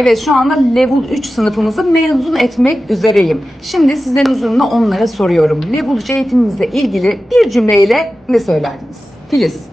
Evet şu anda level 3 sınıfımızı mezun etmek üzereyim. Şimdi sizden huzurunda onlara soruyorum. Level 3 eğitimimizle ilgili bir cümleyle ne söylerdiniz? Filiz.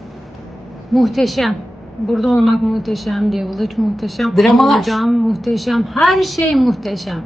Muhteşem. Burada olmak muhteşem, Devlet muhteşem, Dramalar. olacağım muhteşem, her şey muhteşem.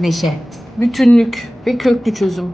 Neşe. Bütünlük ve köklü çözüm.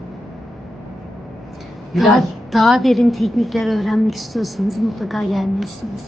Daha, daha derin teknikler öğrenmek istiyorsanız mutlaka gelmelisiniz.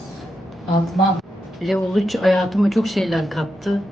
Altman. Level 3 hayatıma çok şeyler kattı.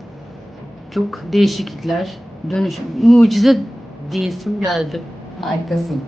Çok değişiklikler, dönüşüm, mucize diyesim geldi. Harikasın.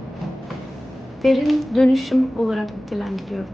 Derin dönüşüm olarak nitelendiriyorum.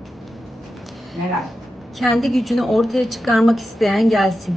Neler? Kendi gücünü ortaya çıkarmak isteyen gelsin.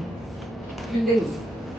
Güldeniz.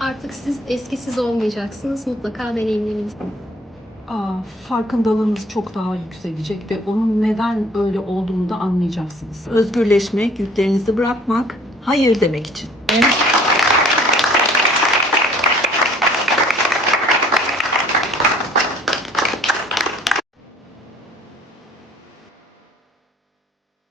Artık siz eskisiz olmayacaksınız. Mutlaka deneyimleriniz. Farkındalığınız çok daha yükselecek ve onun neden öyle olduğunu da anlayacaksınız. Özgürleşmek, yüklerinizi bırakmak, hayır demek için.